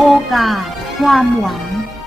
โอกาส ความหวัง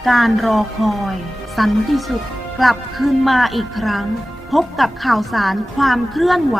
การรอคอย สันติสุข กลับคืนมาอีกครั้ง พบกับข่าวสารความเคลื่อนไหว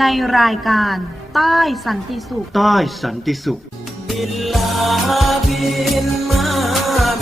ในรายการ ใต้สันติสุข ใต้สันติสุข บินลาบินมา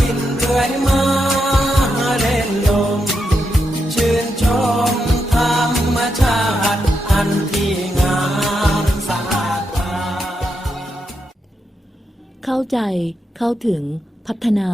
บินเรื่อยมาเล่นลมชื่นชมธรรมชาติอันที่งามสะอาดตาเข้าใจ เข้าถึงพัฒนา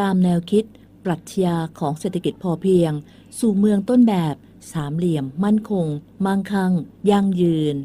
ตามแนวคิด ปรัชญาของเศรษฐกิจพอเพียง สู่เมืองต้นแบบ สามเหลี่ยม มั่นคง มั่งคั่งยั่งยืน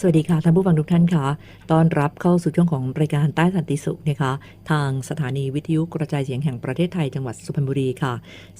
สวัสดีค่ะท่านผู้ฟังทุกท่านค่ะต้อนรับเข้าสู่ช่วงของรายการใต้สันติสุขนะคะ ทางสถานีวิทยุกระจายเสียงแห่งประเทศไทยจังหวัดสุพรรณบุรีค่ะ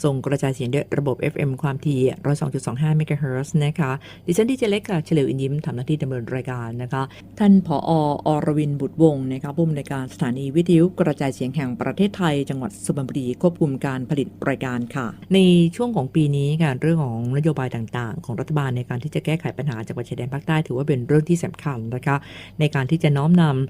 ส่งกระจายเสียงด้วยระบบ FM ความถี่102.25เมกะเฮิรตซ์นะคะ ดิฉันดีเจเล็กค่ะเฉลียวอินยิ้มทำหน้าที่ดำเนินรายการนะคะ ท่านผออรวินบุตรวงศ์นะคะผู้อำนวยการสถานีวิทยุกระจายเสียงแห่งประเทศไทย จังหวัดสุพรรณบุรีควบคุมการผลิตรายการค่ะ ในช่วงของปีนี้ค่ะเรื่องของนโยบายต่าง ๆ ของรัฐบาลในการที่จะแก้ไขปัญหาจังหวัดชายแดนภาคใต้ถือว่าเป็นเรื่องที่สำคัญนะคะ ในการที่จะน้อมน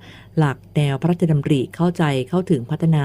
ำหลักแนวพระราชดำริเข้าใจเข้าถึงพัฒนา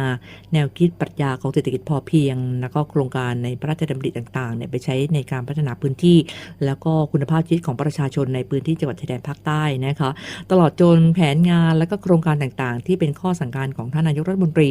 แนวคิดปรัชญาของเศรษฐกิจพอเพียง แล้วก็โครงการในพระราชดำริต่างๆเนี่ยไปใช้ในการพัฒนาพื้นที่ แล้วก็คุณภาพชีวิตของประชาชนในพื้นที่จังหวัดชายแดนภาคใต้นะคะตลอดจนแผนงานและก็โครงการต่างๆ ที่เป็นข้อสั่งการของท่านนายกรัฐมนตรี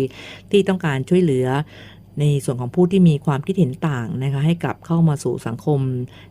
ที่ต้องการช่วยเหลือ ในส่วนของผู้ที่มีความคิดเห็นต่างนะคะให้กลับเข้ามาสู่สังคม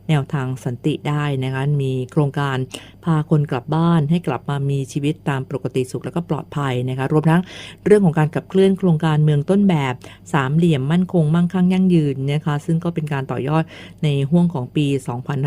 แนวทางสันติได้นะคะมีโครงการพาคนกลับบ้าน ให้กลับมามีชีวิตตามปกติสุขแล้วก็ปลอดภัยนะคะรวมทั้งเรื่องของการขับเคลื่อนโครงการเมืองต้นแบบสามเหลี่ยมมั่นคงมั่งคั่งยั่งยืนนะคะซึ่งก็เป็นการต่อยอดในห่วงของปี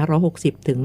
2560 ถึง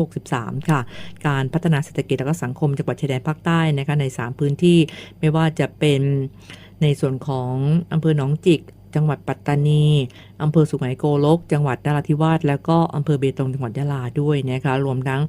2563 ค่ะ การพัฒนาเศรษฐกิจและก็สังคมจังหวัดชายแดนภาคใต้นะคะใน 3 พื้นที่ไม่ว่าจะเป็น ในส่วนของอำเภอหนองจิก จังหวัดปัตตานีอำเภอสุไหงโกลก จังหวัดนราธิวาส แล้วก็อำเภอเบตงจังหวัดยะลาด้วยนะคะ รวมทั้ง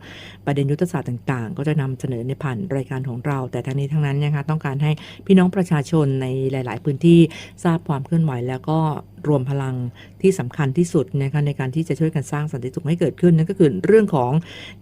ประเด็นยุทธศาสตร์ต่างๆ ก็จะนำเสนอในผ่านรายการของเรา แต่ทั้งนี้ทั้งนั้นนะคะต้องการให้พี่น้องประชาชนในหลาย ๆ พื้นที่ทราบความเคลื่อนไหวแล้วก็รวมพลังที่สำคัญที่สุดนะคะในการที่จะช่วยกันสร้างสันติสุขให้เกิดขึ้นนั่นก็คือเรื่องของ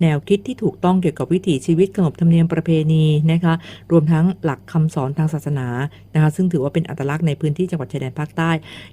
แนวคิดที่ถูกต้องเกี่ยวกับวิถีชีวิตขนบธรรมเนียมประเพณีนะคะรวมทั้งหลักคำสอนทางศาสนานะคะซึ่งถือว่าเป็นอัตลักษณ์ในพื้นที่จังหวัดชายแดนภาคใต้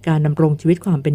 การดำรงชีวิตความเป็น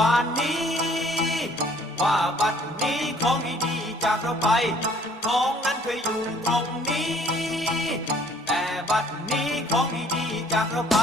วานนี้ว่าบัดนี้ของดีๆจากเราไป ของนั้นเคยอยู่ตรงนี้ แต่บัดนี้ของดีๆจากเราไป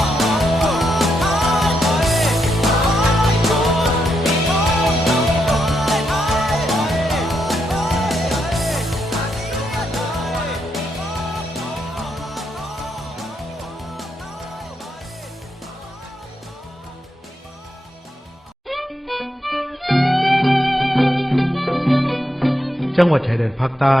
ายแดนภาคใต้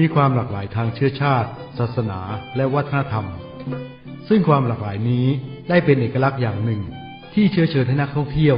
มีความหลากหลายทางเชื้อชาติ ศาสนา และวัฒนธรรม ซึ่งความหลากหลายนี้ได้เป็นเอกลักษณ์อย่างหนึ่ง ที่เชื้อเชิญให้นักท่องเที่ยว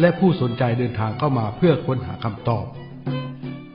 และผู้สนใจเดินทางเข้ามาเพื่อค้นหาคำตอบ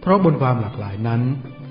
เพราะบนความหลากหลายนั้น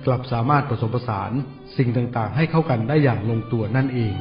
กลับสามารถผสมผสานสิ่งต่างๆ ให้เข้ากันได้อย่างลงตัวนั่นเอง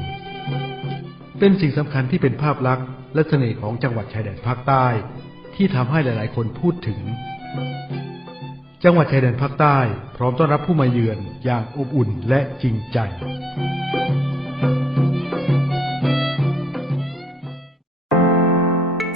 เป็นสิ่งสำคัญที่เป็นภาพลักษณ์และเสน่ห์ของจังหวัดชายแดนภาคใต้ ที่ทำให้หลายๆ คนพูดถึง จังหวัดชายแดนภาคใต้ พร้อมต้อนรับผู้มาเยือนอย่างอบอุ่นและจริงใจ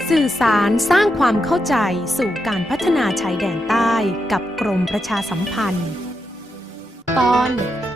สื่อสารสร้างความเข้าใจสู่การพัฒนาชายแดนใต้กับกรมประชาสัมพันธ์ ตอน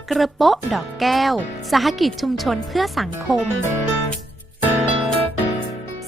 กระโปะดอกแก้ว สหกิจชุมชนเพื่อสังคม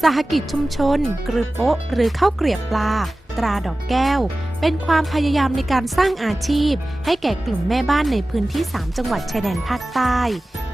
สหกิจชุมชนกระโปะหรือข้าวเกลียบปลา ตราดอกแก้ว เป็นความพยายามในการสร้างอาชีพ ให้แก่กลุ่มแม่บ้านในพื้นที่ 3 จังหวัดชายแดนภาคใต้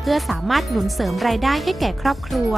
เพื่อสามารถหนุนเสริมรายได้ให้แก่ครอบครัว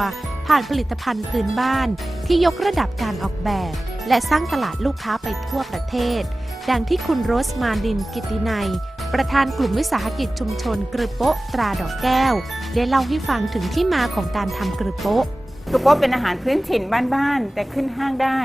ผ่านผลิตภัณฑ์พื้นบ้าน ที่ยกระดับการออกแบบ และสร้างตลาดลูกค้าไปทั่วประเทศ ดังที่คุณโรสมาดินกิตินัยประธานกลุ่มวิสาหกิจชุมชนกระโปะตราดอกแก้ว ได้เล่าให้ฟังถึงที่มาของการทำกระโปะคือโปะเป็นอาหารพื้นถิ่นบ้านๆแต่ขึ้นห้างได้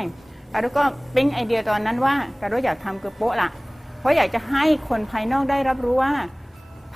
แล้วก็ปิ๊งไอเดียตอนนั้นว่าแต่เราอยากทำกระโปะละเพราะอยากจะให้คนภายนอกได้รับรู้ว่า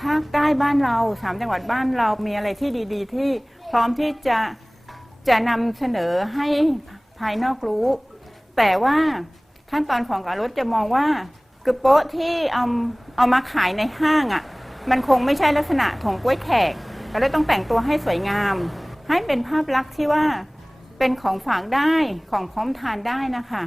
ภาคใต้บ้านเราสามจังหวัดบ้านเรามีอะไรที่ดี ๆ ที่พร้อมที่จะจะนำเสนอให้ภายนอกรู้ แต่ว่าขั้นตอนของการรถจะมองว่ากระโปะที่เอาเอามาขายในห้างอะ่ะ มันคงไม่ใช่ลักษณะถงกล้วยแขกเราเลยต้องแต่งตัวให้สวยงาม ให้เป็นภาพลักษณ์ที่ว่า เป็นของฝากได้ของพร้อมทานได้นะคะ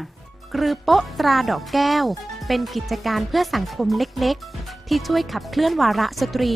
กรือโป๊ะตราดอกแก้ว เป็นกิจการเพื่อสังคมเล็กๆ ที่ช่วยขับเคลื่อนวาระสตรี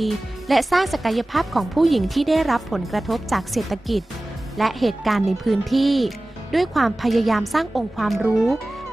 และสร้างศักยภาพของผู้หญิงที่ได้รับผลกระทบจากเศรษฐกิจ และเหตุการณ์ในพื้นที่ ด้วยความพยายามสร้างองค์ความรู้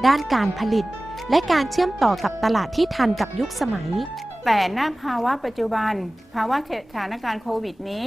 ด้านการผลิต และการเชื่อมต่อกับตลาดที่ทันกับยุคสมัย แต่ณภาวะปัจจุบัน ภาวะสถานการณ์โควิดนี้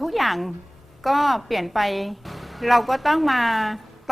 ทุกอย่างก็เปลี่ยนไป เราก็ต้องมา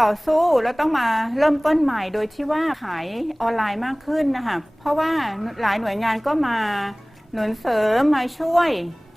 ต่อสู้แล้วต้องมาเริ่มต้นใหม่โดยที่ว่าขายออนไลน์มากขึ้นนะคะเพราะว่าหลายหน่วยงานก็มาหนุนเสริมมาช่วย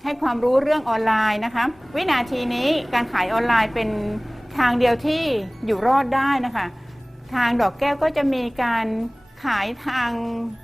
ให้ความรู้เรื่องออนไลน์นะคะวินาทีนี้การขายออนไลน์เป็นทางเดียวที่อยู่รอดได้นะคะ ทางดอกแก้วก็จะมีการขายทาง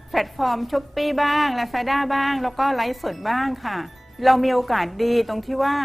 แพลตฟอร์มช้อปปีบ้าง Lazada บ้าง แล้วก็ไลฟ์สดบ้างค่ะ เรามีโอกาสดีตรงที่ว่า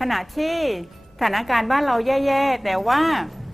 ขณะที่ ถานการณ์บ้านเราแย่ๆ แต่ว่า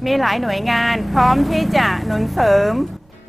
มีหลายหน่วยงานพร้อมที่จะหนุนเสริม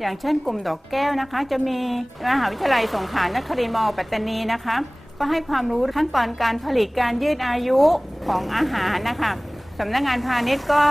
อย่างเช่นกลุ่มดอกแก้วนะคะ จะมีมหาวิทยาลัยสงขลานครินทร์มอปัตตานีนะคะ ก็ให้ความรู้ขั้นตอนการผลิตการยืดอายุของอาหารนะคะสำนักงานพาณิชย์ก็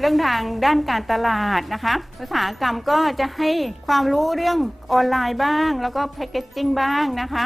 เรื่องทางด้านการตลาดนะคะอุตสาหกรรมก็จะให้ความรู้เรื่องออนไลน์บ้าง แล้วก็แพคเกจจิ้งบ้างนะคะ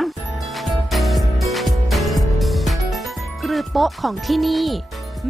กรือโป๊ะของที่นี่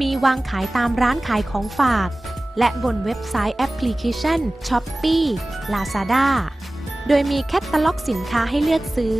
มีวางขายตามร้านขายของฝาก และบนเว็บไซต์แอปพลิเคชัน s h o p e e Lazada โดยมีแคตตาล็อกสินค้าให้เลือกซื้อ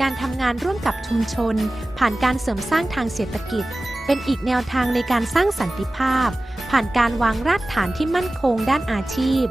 การทำงานร่วมกับชุมชน ผ่านการเสริมสร้างทางเศรษฐกิจ เป็นอีกแนวทางในการสร้างสันติภาพ ผ่านการวางรากฐานที่มั่นคงด้านอาชีพ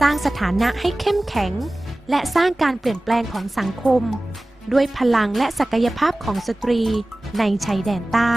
สร้างสถานะให้เข้มแข็ง และสร้างการเปลี่ยนแปลงของสังคม ด้วยพลังและศักยภาพของสตรีในชายแดนใต้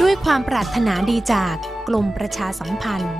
ด้วยความปรารถนาดีจากกรมประชาสัมพันธ์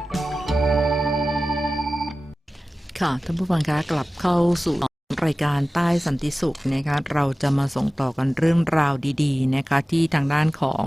ค่ะท่านผู้ฟังคะกลับเข้าสู่รายการใต้สันติสุขนะคะเราจะมาส่งต่อกันเรื่องราวดีๆนะคะที่ทางด้านของ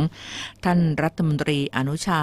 ท่านรัฐมนตรีอนุชา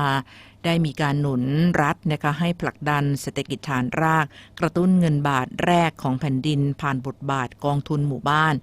ได้มีการหนุนรัฐนะคะให้ผลักดันเศรษฐกิจฐานราก กระตุ้นเงินบาทแรกของแผ่นดินผ่านบทบาทกองทุนหมู่บ้าน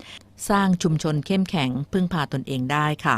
สร้างชุมชนเข้มแข็งพึ่งพาตนเองได้ค่ะ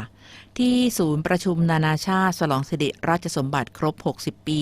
ที่ศูนย์ประชุมนานาชาติฉลองสิริราชสมบัติครบ 60 ปี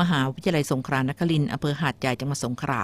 มหาวิทยาลัยสงขลานครินทร์อำเภอหาดใหญ่จังหวัดสงขลา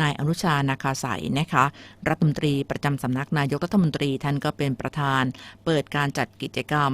นายอนุชานาคาใสยนะคะ รัฐมนตรีประจำสำนักนายกรัฐมนตรีท่านก็เป็นประธาน เปิดการจัดกิจกรรม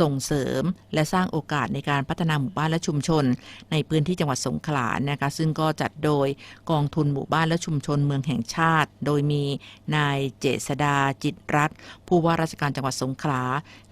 ส่งเสริม และสร้างโอกาสในการพัฒนาหมู่บ้านและชุมชน ในพื้นที่จังหวัดสงขลานะคะ ซึ่งก็จัดโดยกองทุนหมู่บ้านและชุมชนเมืองแห่งชาติ โดยมีนายเจษดาจิตรัตผู้ว่าราชการจังหวัดสงขลา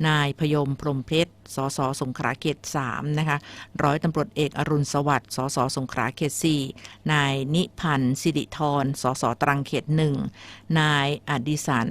นายพยมพรมเพชร สสสงขลาเขต3นะคะ ร้อยตำรวจเอกอรุณสวัสดิ์ สสสงขลาเขต4นายนิพันธ์สิริธร สสตรังเขต1นายอดิสัน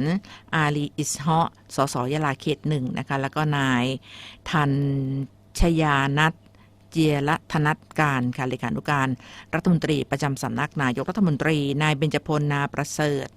อาลีอิสฮะสสยะลาเขต1นะคะ แล้วก็นายทันชยานัท เจียรธนัทการค่ะเลขานุการรัฐมนตรีประจำสำนักนายกรัฐมนตรี นายเบญจพลนาประเสริฐ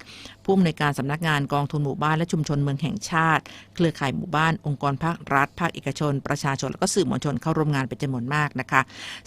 ผู้อำนวยการสำนักงานกองทุนหมู่บ้านและชุมชนเมืองแห่งชาติ เครือข่ายหมู่บ้านองค์กรภาครัฐ ภาคเอกชน ประชาชนและก็สื่อมวลชนเข้าร่วมงานเป็นจำนวนมากนะคะ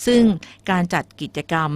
ซึ่งการจัดกิจกรรม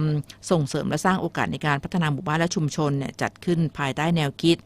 ส่งเสริมและสร้างโอกาสในการพัฒนาหมู่บ้านและชุมชนเนี่ยจัดขึ้นภายใต้แนวคิด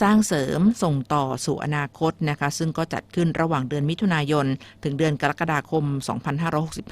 สร้างเสริมส่งต่อสู่อนาคตนะคะซึ่งก็จัดขึ้นระหว่างเดือนมิถุนายน ถึงเดือนกรกฎาคม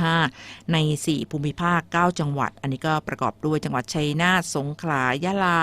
2565 ใน 4 ภูมิภาค 9 จังหวัด อันนี้ก็ประกอบด้วยจังหวัดชัยนาทสงขลายะลา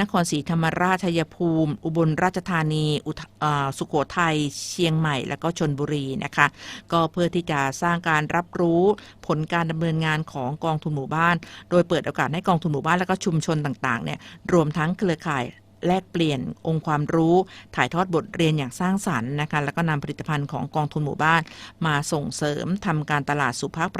นครศรีธรรมราชชัยภูมิ อุบลราชธานีอุทอ่าสุโขทัยเชียงใหม่ และก็ชนบุรีนะคะก็เพื่อที่จะสร้างการรับรู้ผลการดำเนินงานของกองทุนหมู่บ้าน โดยเปิดโอกาสให้กองทุนหมู่บ้านและก็ชุมชนต่างๆเนี่ยรวมทั้งเครือข่าย แลกเปลี่ยนองค์ความรู้ ถ่ายทอดบทเรียนอย่างสร้างสรรค์นะคะแล้วก็นำผลิตภัณฑ์ของกองทุนหมู่บ้าน มาส่งเสริมทำการตลาดสู่ภาคป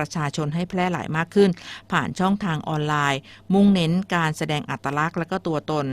ระชาชนให้แพร่หลายมากขึ้น ผ่านช่องทางออนไลน์ มุ่งเน้นการแสดงอัตลักษณ์ และก็ตัวตน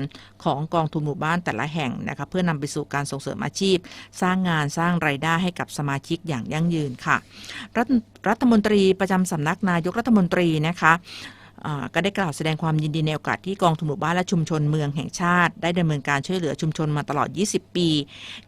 ของกองทุนหมู่บ้านแต่ละแห่งนะคะเพื่อนำไปสู่การส่งเสริมอาชีพ สร้างงานสร้างไรายได้ให้กับสมาชิกอย่างยั่งยืนค่ะ รัฐรัฐมนตรีประจำสำนักนายกรัฐมนตรีนะคะ ก็ได้กล่าวแสดงความยินดีในโอกาสที่กองทุนหมู่บ้านและชุมชนเมืองแห่งชาติ ได้ดำเนินการช่วยเหลือชุมชนมาตลอด 20 ปี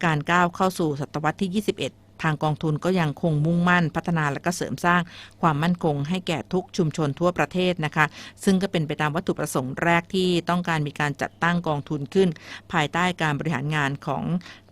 การก้าวเข้าสู่ศตวรรษที่ 21ทางกองทุนก็ยังคงมุ่งมั่นพัฒนาและก็เสริมสร้างความมั่นคงให้แก่ทุกชุมชนทั่วประเทศนะคะ ซึ่งก็เป็นไปตามวัตถุประสงค์แรกที่ต้องการมีการจัดตั้งกองทุนขึ้น ภายใต้การบริหารงานของ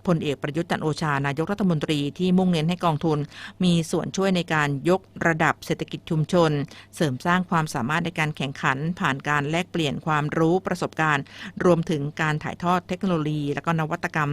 พลเอกประยุทธ์จันโอชานายกรัฐมนตรีที่มุ่งเน้นให้กองทุน มีส่วนช่วยในการยกระดับเศรษฐกิจชุมชน เสริมสร้างความสามารถในการแข่งขัน ผ่านการแลกเปลี่ยนความรู้ประสบการณ์ รวมถึงการถ่ายทอดเทคโนโลยี และก็นวัตกรรม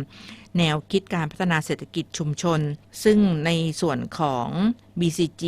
แนวคิดการพัฒนาเศรษฐกิจชุมชน ซึ่งในส่วนของ BCG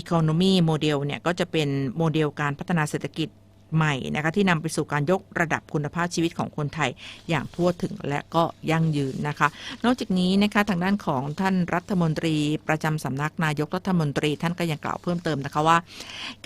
Economy Model เนี่ยก็จะเป็นโมเดลการพัฒนาเศรษฐกิจ ใหม่นะคะที่นำไปสู่การยกระดับคุณภาพชีวิตของคนไทยอย่างทั่วถึงและก็ยั่งยืนนะคะ นอกจากนี้นะคะทางด้านของท่านรัฐมนตรีประจำสำนักนายกรัฐมนตรี ท่านก็ยังกล่าวเพิ่มเติมนะคะว่า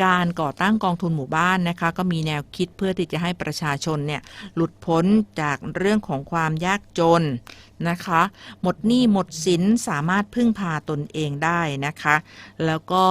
การก่อตั้งกองทุนหมู่บ้านนะคะก็มีแนวคิดเพื่อที่จะให้ประชาชนเนี่ยหลุดพ้นจากเรื่องของความยากจน นะคะ หมดหนี้หมดสินสามารถพึ่งพาตนเองได้นะคะ แล้วก็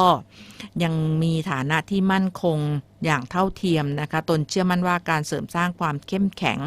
ยังมีฐานะที่มั่นคงอย่างเท่าเทียมนะคะ ตนเชื่อมั่นว่าการเสริมสร้างความเข้มแข็ง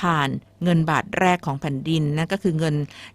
ผ่าน เงินบาทแรกของแผ่นดินนั่นก็คือเงิน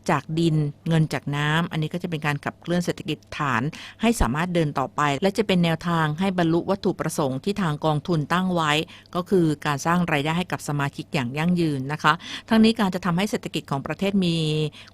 จากดิน เงินจากน้ำอันนี้ก็จะเป็นการขับเคลื่อนเศรษฐกิจฐาน ให้สามารถเดินต่อไป และจะเป็นแนวทางให้บรรลุวัตถุประสงค์ที่ทางกองทุนตั้งไว้ ก็คือการสร้างรายได้ให้กับสมาชิกอย่างยั่งยืนนะคะ ทั้งนี้การจะทำให้เศรษฐกิจของประเทศมี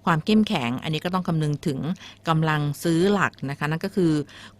ความเข้มแข็ง อันนี้ก็ต้องคำนึงถึงกำลังซื้อหลักนะคะนั่นก็คือ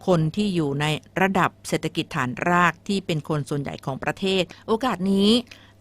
คนที่อยู่ในระดับเศรษฐกิจฐานรากที่เป็นคนส่วนใหญ่ของประเทศ โอกาสนี้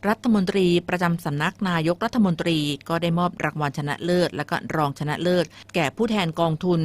รัฐมนตรีประจำสำนักนายกรัฐมนตรีก็ได้มอบรางวัลชนะเลิศ และก็รองชนะเลิศ แก่ผู้แทนกองทุน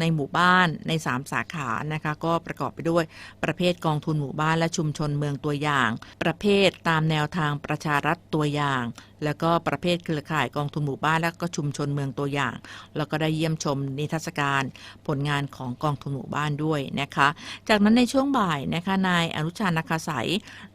ในหมู่บ้านใน 3 สาขานะคะก็ประกอบไปด้วย ประเภทกองทุนหมู่บ้านและชุมชนเมืองตัวอย่าง ประเภทตามแนวทางประชารัฐตัวอย่าง แล้วก็ประเภทเครือข่ายกองทุนหมู่บ้านและก็ชุมชนเมืองตัวอย่าง แล้วก็ได้เยี่ยมชมนิทรรศการผลงานของกองทุนหมู่บ้านด้วยนะคะ จากนั้นในช่วงบ่ายนะคะนายอนุชานาคาสาย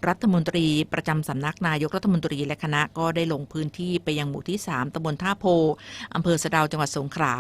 รัฐมนตรีประจำสำนักนายกรัฐมนตรีและคณะก็ได้ลงพื้นที่ไปยังหมู่ที่ 3ตำบลท่าโพอำเภอสะดาวจังหวัดสงขลา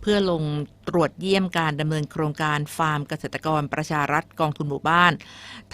เพื่อลงตรวจเยี่ยมการดำเนินโครงการฟาร์มเกษตรกรประชารัฐกองทุนหมู่บ้าน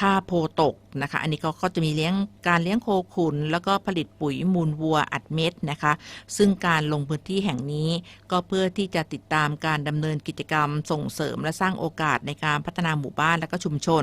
ท่าโพตก นะคะ อันนี้ก็ก็จะมีเลี้ยงการเลี้ยงโคขุน แล้วก็ผลิตปุ๋ยมูลวัวอัดเม็ดนะคะ ซึ่งการลงพื้นที่แห่งนี้ก็เพื่อที่จะติดตามการดำเนินกิจกรรมส่งเสริมและสร้างโอกาสในการพัฒนาหมู่บ้านและก็ชุมชน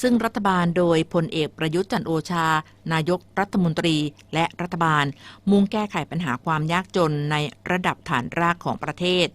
ซึ่งรัฐบาลโดยพลเอกประยุทธ์จันโอชา นายกรัฐมนตรีและรัฐบาล มุ่งแก้ไขปัญหาความยากจนในระดับฐานรากของประเทศ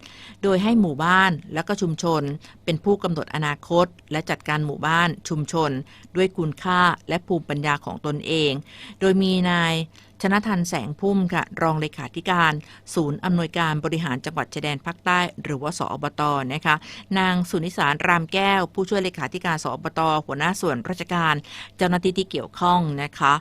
โดยให้หมู่บ้านและก็ชุมชน เป็นผู้กำหนดอนาคต และจัดการหมู่บ้านชุมชน ด้วยคุณค่าและภูมิปัญญาของตนเอง โดยมีนาย ชนะทันแสงพุ่มค่ะ รองเลขาธิการ ศูนย์อำนวยการบริหารจังหวัดชายแดนภาคใต้ หรือว่าสอบตนะคะ นางสุนิสารรามแก้ว ผู้ช่วยเลขาธิการสอบตหัวหน้าส่วนราชการ เจ้าหน้าที่ที่เกี่ยวข้องนะคะ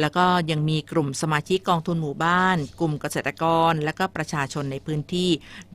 แล้วก็ยังมีกลุ่มสมาชิกกองทุนหมู่บ้าน กลุ่มเกษตรกร และก็ประชาชนในพื้นที่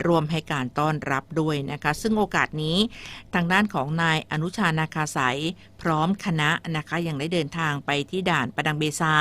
รวมให้การต้อนรับด้วยนะคะ ซึ่งโอกาสนี้ทางด้านของนายอนุชานาคาสายพร้อมคณะนะคะยังได้เดินทางไปที่ด่านประดังเบซา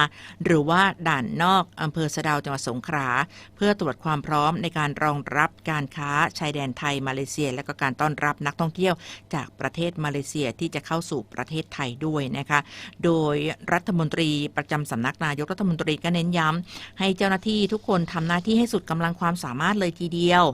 หรือว่าด่านนอกอำเภอสะดาวจังหวัดสงขลาเพื่อตรวจความพร้อมในการรองรับการค้าชายแดนไทยมาเลเซีย และก็การต้อนรับนักท่องเที่ยวจากประเทศมาเลเซียที่จะเข้าสู่ประเทศไทยด้วยนะคะ โดยรัฐมนตรีประจำสำนักนายกรัฐมนตรีก็เน้นย้ำให้เจ้าหน้าที่ทุกคนทำหน้าที่ให้สุดกำลังความสามารถเลยทีเดียว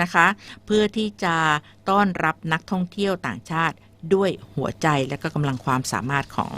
นะคะ เพื่อที่จะต้อนรับนักท่องเที่ยวต่างชาติด้วยหัวใจและก็กำลังความสามารถของ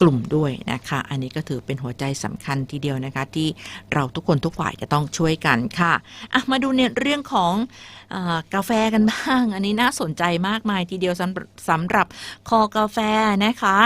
กลุ่มด้วยนะคะ อันนี้ก็ถือเป็นหัวใจสำคัญทีเดียวนะคะ ที่เราทุกคนทุกฝ่ายจะต้องช่วยกันค่ะอะมาดูเนี่ยเรื่องของ กาแฟกันบ้าง อันนี้น่าสนใจมากมายทีเดียวสำหรับสำหรับคอกาแฟนะคะ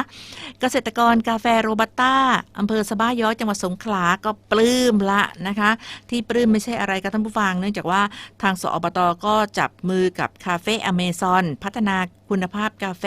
เกษตรกรกาแฟโรบัสต้าอำเภอสะบ้าย้อยจังหวัดสงขลาก็ปลื้มละนะคะ ที่ปลื้มไม่ใช่อะไรกับท่านผู้ฟัง เนื่องจากว่าทางสอบตก็จับมือกับคาเฟ่อเมซอนพัฒนาคุณภาพกาแฟ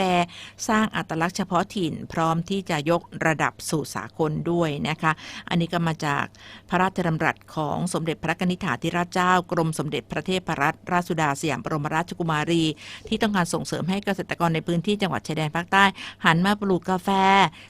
สร้างอัตลักษณ์เฉพาะถิ่น พร้อมที่จะยกระดับสู่สากลด้วยนะคะ อันนี้ก็มาจากพระราชดำรัสของสมเด็จพระนิษฐาธิราชเจ้า กรมสมเด็จพระเทพรัตนราชสุดาสยามบรมราชกุมารี ที่ต้องการส่งเสริมให้เกษตรกรในพื้นที่จังหวัดชายแดนภาคใต้ หันมาปลูกกาแฟ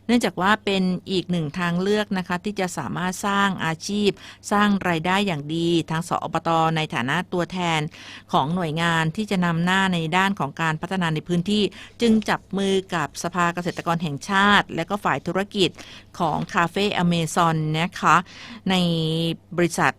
เนื่องจากว่าเป็นอีกหนึ่งทางเลือกนะคะที่จะสามารถสร้างอาชีพ สร้างรายได้อย่างดี ทางสอบตในฐานะตัวแทนของหน่วยงานที่จะนำหน้าในด้านของการพัฒนาในพื้นที่ จึงจับมือกับสภาเกษตรกรแห่งชาติ และก็ฝ่ายธุรกิจของคาเฟ่อเมซอนนะคะในบริษัท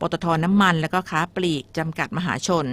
ปตทน้ำมัน และก็ค้าปลีกจำกัดมหาชน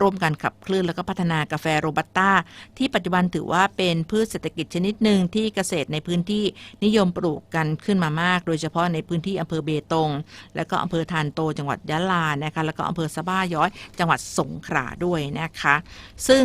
ร่วมกันขับเคลื่อนและก็พัฒนากาแฟโรบัสต้าที่ปัจจุบันถือว่าเป็นพืชเศรษฐกิจชนิดหนึ่งที่เกษตรในพื้นที่นิยมปลูกกันขึ้นมามาก โดยเฉพาะในพื้นที่อำเภอเบตง และก็อำเภอทานโตจังหวัดยะลานะคะแล้วก็อำเภอสะบ้าย้อย จังหวัดสงขลาด้วยนะคะ ซึ่ง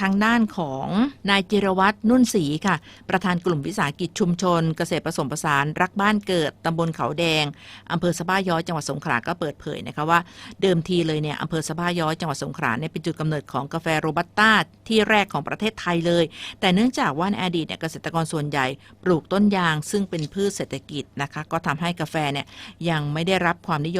ทางด้านของนายจิรวัตรนุ่นศรีค่ะ ประธานกลุ่มวิสาหกิจชุมชน เกษตรผสมผสานรักบ้านเกิดตำบลเขาแดงอำเภอสะบ้าย้อยจังหวัดสงขลาก็เปิดเผยนะคะว่าเดิมทีเลยเนี่ยอำเภอสะบ้าย้อยจังหวัดสงขลาเนี่ยเป็นจุดกำเนิดของกาแฟโรบัสต้าที่แรกของประเทศไทยเลย แต่เนื่องจากว่าในอดีตเนี่ยเกษตรกรส่วนใหญ่ปลูกต้นยาง ซึ่งเป็นพืชเศรษฐกิจนะคะก็ทำให้กาแฟเนี่ยยังไม่ได้รับความนิย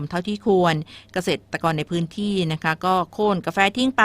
มเท่าที่ควร เกษตรกรในพื้นที่นะคะก็โค่นกาแฟทิ้งไป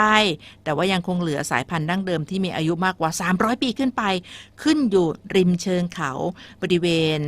แต่ว่ายังคงเหลือสายพันธุ์ดั้งเดิมที่มีอายุมากกว่า 300 ปีขึ้นไป ขึ้นอยู่ริมเชิงเขาบริเวณ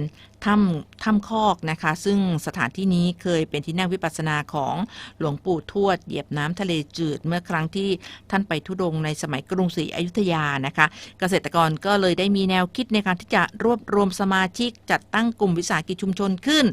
ถ้ำถ้ำคอกนะคะ ซึ่งสถานที่นี้เคยเป็นที่นั่งวิปัสสนาของหลวงปู่ทวด เหยียบน้ำทะเลจืดเมื่อครั้งที่ท่านไปทุดงในสมัยกรุงศรีอยุธยานะคะ เกษตรกรก็เลยได้มีแนวคิดในการที่จะรวบรวมสมาชิกจัดตั้งกลุ่มวิสาหกิจชุมชนขึ้น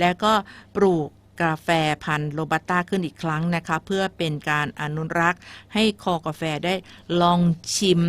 แล้วก็ปลูกกาแฟพันธุ์โรบัสต้าขึ้นอีกครั้งนะคะ เพื่อเป็นการอนุรักษ์ให้คอกาแฟได้ลองชิม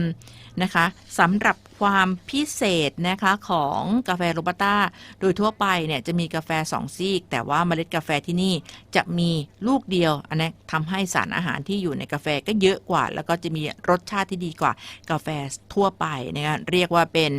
นะคะสำหรับความพิเศษนะคะของกาแฟโรบัสต้าโดยทั่วไปเนี่ยจะมีกาแฟสองซีก แต่ว่าเมล็ดกาแฟที่นี่จะมีลูกเดียวอันนี้ทำให้สารอาหารที่อยู่ในกาแฟก็เยอะกว่า แล้วก็จะมีรสชาติที่ดีกว่ากาแฟทั่วไปนะคะเรียกว่าเป็น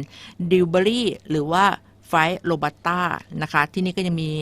ดิวเบอรี่หรือว่าไฟโรบัสต้านะคะที่นี่ก็ยังมี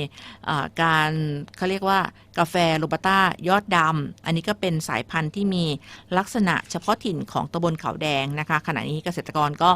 การเขาเรียกว่า กาแฟโรบัต้ายอดดำ อันนี้ก็เป็นสายพันธุ์ที่มีลักษณะเฉพาะถิ่นของตำบลเขาแดงนะคะ ขณะนี้เกษตรกรก็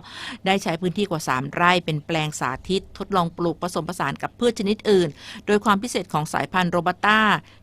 ได้ใช้พื้นที่กว่า 3 ไร่เป็นแปลงสาธิต ทดลองปลูกผสมผสานกับพืชชนิดอื่น โดยความพิเศษของสายพันธุ์โรบัต้า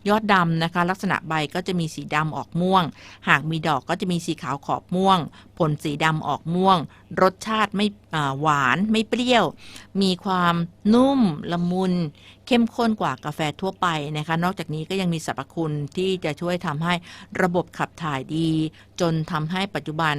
ยอดดำนะคะ ลักษณะใบก็จะมีสีดำออกม่วง หากมีดอกก็จะมีสีขาวขอบม่วง ผลสีดำออกม่วง รสชาติไม่หวานไม่เปรี้ยว มีความนุ่มละมุน เข้มข้นกว่ากาแฟทั่วไปนะคะ นอกจากนี้ก็ยังมีสรรพคุณที่จะช่วยทำให้ระบบขับถ่ายดีจนทำให้ปัจจุบัน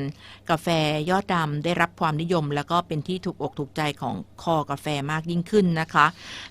กาแฟยอดดำได้รับความนิยม แล้วก็เป็นที่ถูกอกถูกใจของคอกาแฟมากยิ่งขึ้นนะคะ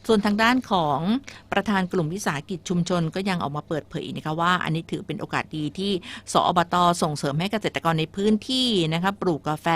ส่วนทางด้านของประธานกลุ่มวิสาหกิจชุมชนก็ยังออกมาเปิดเผยนะคะว่า อันนี้ถือเป็นโอกาสดีที่สอบตส่งเสริมให้เกษตรกรในพื้นที่นะคะปลูกกาแฟ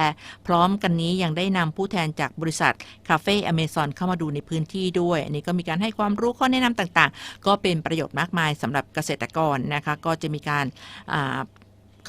พร้อมกันนี้ยังได้นำผู้แทนจากบริษัทคาเฟ่อเมซอนเข้ามาดูในพื้นที่ด้วย อันนี้ก็มีการให้ความรู้ข้อแนะนำต่างๆ ก็เป็นประโยชน์มากมายสำหรับเกษตรกรนะคะก็จะมีการ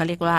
เขาเรียกว่า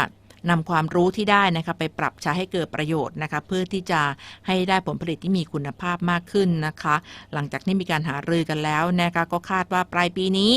นำความรู้ที่ได้นะคะไปปรับใช้ให้เกิดประโยชน์นะคะเพื่อที่จะให้ได้ผลผลิตที่มีคุณภาพมากขึ้นนะคะ หลังจากที่มีการหารือกันแล้วนะคะก็คาดว่าปลายปีนี้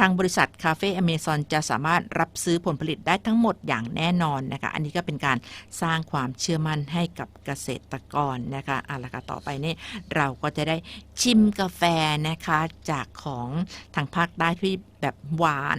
ทางบริษัทคาเฟ่อเมซอนจะสามารถรับซื้อผลผลิตได้ทั้งหมดอย่างแน่นอนนะคะอันนี้ก็เป็นการสร้างความเชื่อมั่นให้กับเกษตรกรนะคะเอาละค่ะต่อไปนี่เราก็จะได้ชิมกาแฟนะคะจากของทางภาคใต้ที่แบบหวาน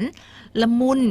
ละมุน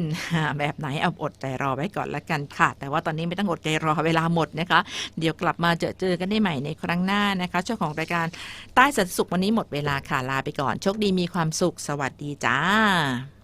แบบไหนเอาอดใจรอไว้ก่อนละกันค่ะ แต่ว่าตอนนี้ไม่ต้องอดใจรอเวลาหมดนะคะ เดี๋ยวกลับมาเจอเจอกันได้ใหม่ในครั้งหน้านะคะช่วงของรายการใต้สันติสุขวันนี้หมดเวลาค่ะลาไปก่อนโชคดีมีความสุข สวัสดีจ้า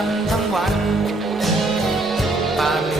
กันทั้งวันป่านนี้